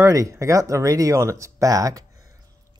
Alrighty, I got the radio on its back,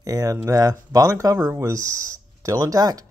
and the uh, bottom cover was still intact.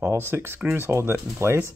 All six screws holding it in place.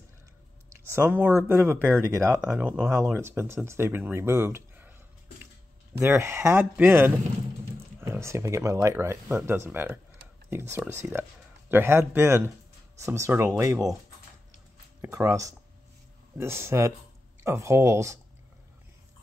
Some were a bit of a bear to get out. I don't know how long it's been since they've been removed. There had been, let's see if I get my light right. Well, it doesn't matter. You can sort of see that. There had been some sort of label across this set of holes.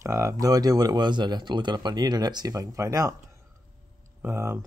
Uh, I have no idea what it was. I'd have to look it up on the internet, to see if I can find out. Um,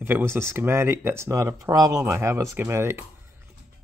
if it was a schematic, that's not a problem. I have a schematic.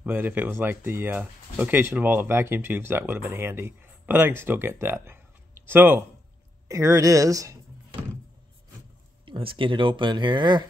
But if it was like the uh, location of all the vacuum tubes, that would have been handy. But I can still get that. So, here it is. Let's get it open here.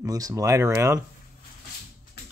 Move some light around.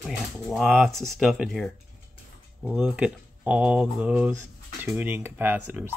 We have lots of stuff in here. Look at all those tuning capacitors.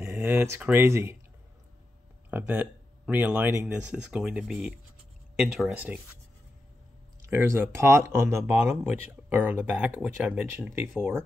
It's crazy. I bet realigning this is going to be interesting. There's a pot on the bottom, which or on the back, which I mentioned before.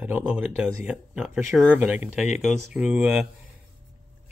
I don't know what it does yet, not for sure, but I can tell you it goes through uh,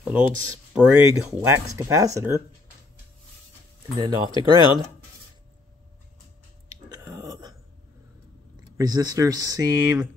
an old Sprague wax capacitor, and then off the ground. Um, resistors seem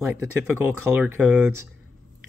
like the typical color codes.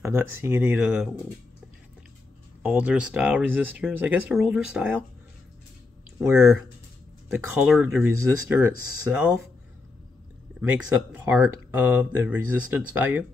I'm not seeing any of the older style resistors. I guess they're older style where the color of the resistor itself makes up part of the resistance value.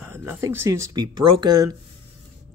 Uh, nothing seems to be broken.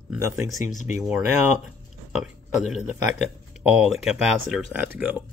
Nothing seems to be worn out. I mean, other than the fact that all the capacitors have to go.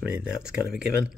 I mean, that's kind of a given.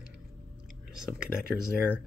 There's some connectors there.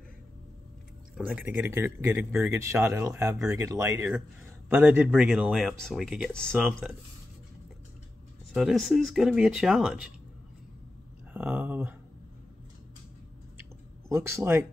I'm not going to get a get a very good shot. I don't have very good light here. But I did bring in a lamp so we could get something. So this is going to be a challenge. Um, looks like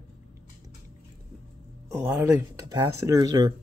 a lot of the capacitors are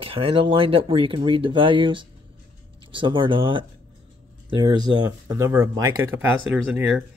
kind of lined up where you can read the values. Some are not. There's a, a number of mica capacitors in here,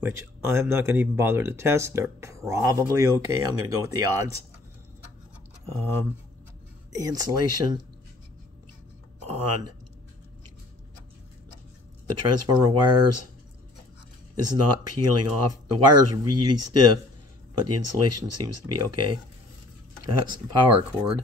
which I'm not going to even bother to test. They're probably okay. I'm going to go with the odds. Um, the insulation on the transformer wires is not peeling off. The wire's really stiff, but the insulation seems to be okay. That's the power cord.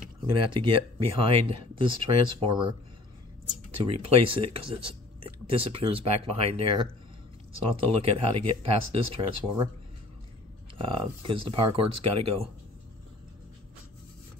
I'm going to have to get behind this transformer to replace it because it disappears back behind there. So I'll have to look at how to get past this transformer because uh, the power cord's got to go.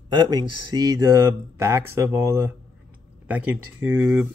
But we can see the backs of all the vacuum tube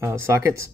uh, sockets.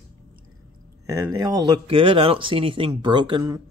And they all look good. I don't see anything broken.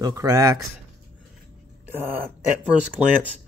No cracks. Uh, at first glance,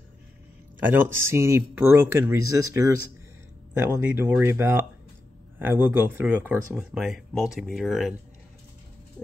I don't see any broken resistors that we'll need to worry about. I will go through, of course, with my multimeter and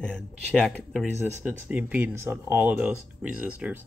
and check the resistance, the impedance on all of those resistors.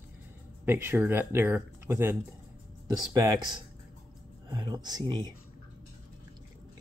Make sure that they're within the specs. I don't see any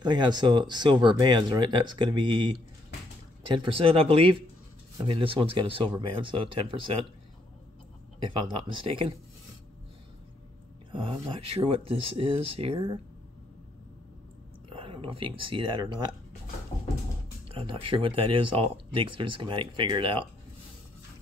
Oh yeah, so silver bands, right? That's going to be 10%, I believe. I mean, this one's got a silver band, so 10%, if I'm not mistaken. I'm not sure what this is here. I don't know if you can see that or not. I'm not sure what that is. I'll dig through the schematic figure it out.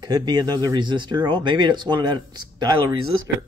Could be another resistor. Oh, maybe that's one of that style of resistor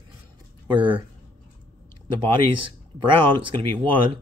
where the body's brown. It's going to be 1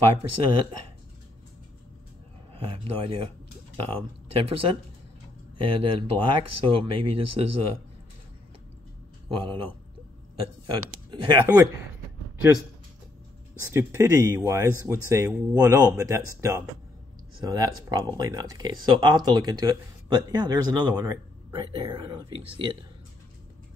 5%. I have no idea. Um, 10%. And then black, so maybe this is a, well, I don't know. I would just stupidity wise would say one ohm, but that's dumb. So that's probably not the case. So I'll have to look into it. But yeah, there's another one right right there. I don't know if you can see it.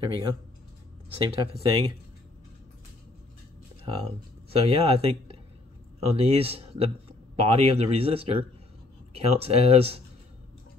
There we go. Same type of thing. Um, so yeah, I think on these, the body of the resistor counts as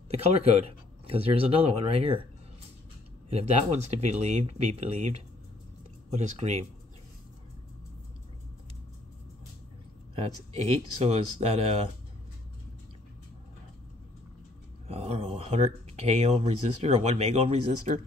the color code because there's another one right here. And if that one's to be believed, be believed, what is green? That's eight. So is that a I don't know 100 k ohm resistor or one mega ohm resistor?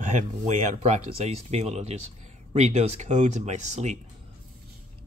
I'm way out of practice. I used to be able to just read those codes in my sleep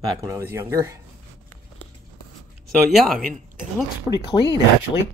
back when I was younger. So yeah, I mean, it looks pretty clean actually.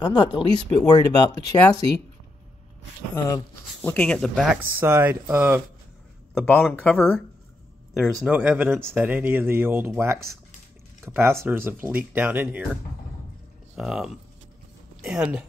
I'm not the least bit worried about the chassis. Uh, looking at the back side of the bottom cover, there's no evidence that any of the old wax capacitors have leaked down in here. Um, and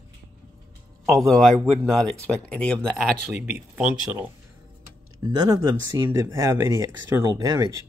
although I would not expect any of them to actually be functional, none of them seem to have any external damage.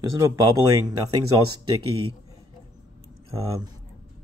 There's no bubbling, nothing's all sticky. Um,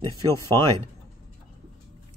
they feel fine.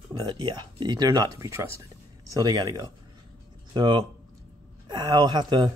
But yeah, they're not to be trusted. So they gotta go. So I'll have to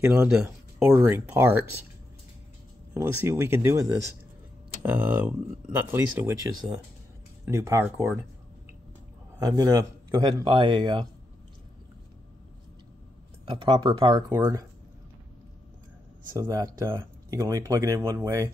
get on to ordering parts. And we'll see what we can do with this. Uh, not the least of which is a new power cord. I'm gonna go ahead and buy a uh, a proper power cord so that uh, you can only plug it in one way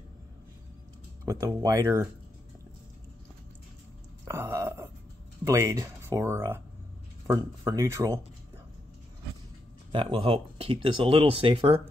with the wider uh, blade for uh, for for neutral. That will help keep this a little safer.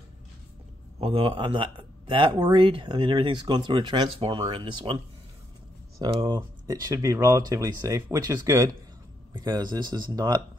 Although I'm not that worried. I mean, everything's going through a transformer in this one. So it should be relatively safe, which is good because this is not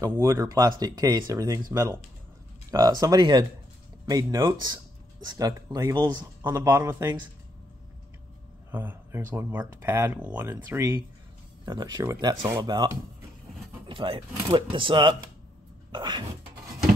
a wood or plastic case. Everything's metal. Uh, somebody had made notes, stuck labels on the bottom of things. Uh, there's one marked pad, one and three. I'm not sure what that's all about. If I flip this up, uh,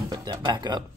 put that back up.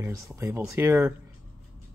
There's labels here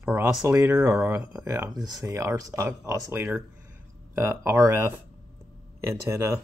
for oscillator, or yeah, I'm to say uh, oscillator, uh, RF antenna.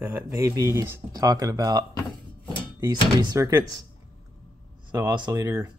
Uh, maybe he's talking about these three circuits. So oscillator,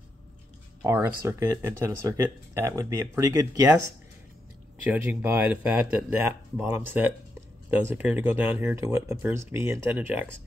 RF circuit, antenna circuit. That would be a pretty good guess, judging by the fact that that bottom set does appear to go down here to what appears to be antenna jacks.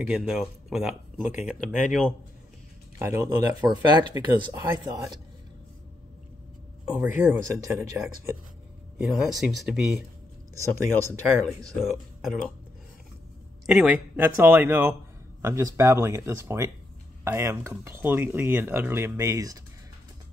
Again, though, without looking at the manual, I don't know that for a fact because I thought over here was antenna jacks, but you know, that seems to be something else entirely. So I don't know. Anyway, that's all I know. I'm just babbling at this point. I am completely and utterly amazed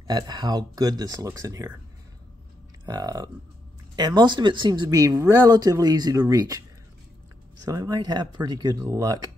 at how good this looks in here. Um, and most of it seems to be relatively easy to reach. So I might have pretty good luck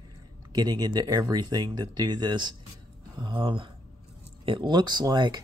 getting into everything to do this. Um, it looks like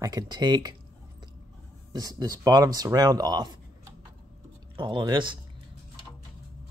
I can take this this bottom surround off. All of this.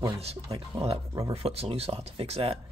Where like, oh, that rubber foot's loose. I'll have to fix that.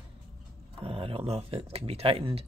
Uh, I don't know if it can be tightened.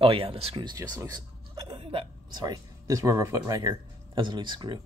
Oh yeah, the screw's just loose. Uh, that, sorry, this rubber foot right here has a loose screw.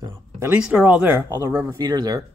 So at least they're all there. All the rubber feet are there.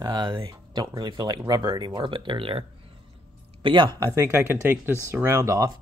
Uh, they don't really feel like rubber anymore, but they're there. But yeah, I think I can take this surround off.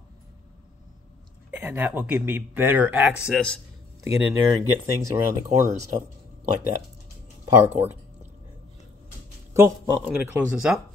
And that will give me better access to get in there and get things around the corner and stuff like that. Power cord. Cool. Well, I'm going to close this up.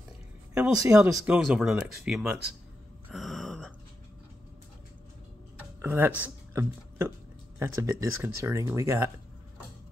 And we'll see how this goes over the next few months. Um, oh, that's a, oh, that's a bit disconcerting. We got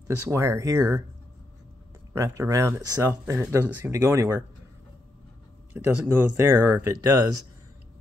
this wire here wrapped around itself and it doesn't seem to go anywhere. It doesn't go there, or if it does,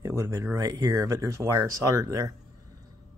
it would have been right here, but there's wire soldered there.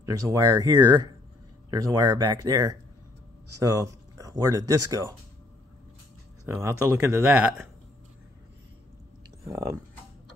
There's a wire here, there's a wire back there. So, where did this go? So, I'll have to look into that. Um,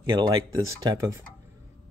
you gotta like this type of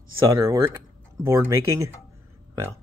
solder work, board making. Well,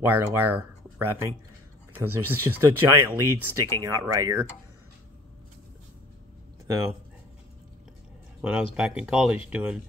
wire to wire wrapping because there's just a giant lead sticking out right here. So, when I was back in college doing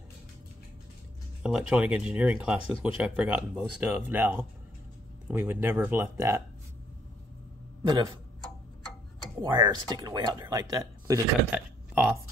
electronic engineering classes, which I've forgotten most of now, we would never have left that bit of wire sticking way out there like that. We'd have cut that off.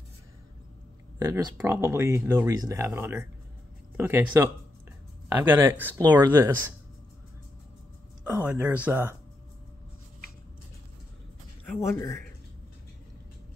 There's probably no reason to have it on there. Okay, so I've got to explore this. Oh, and there's a. Uh, I wonder.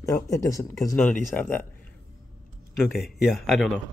No, it doesn't, because none of these have that. Okay, yeah, I don't know.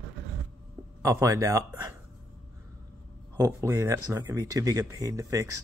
I'll find out. Hopefully that's not going to be too big a pain to fix.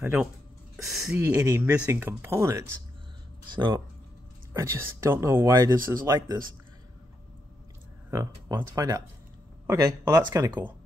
I don't see any missing components. So, I just don't know why this is like this. Oh, we'll have to find out. Okay, well that's kind of cool.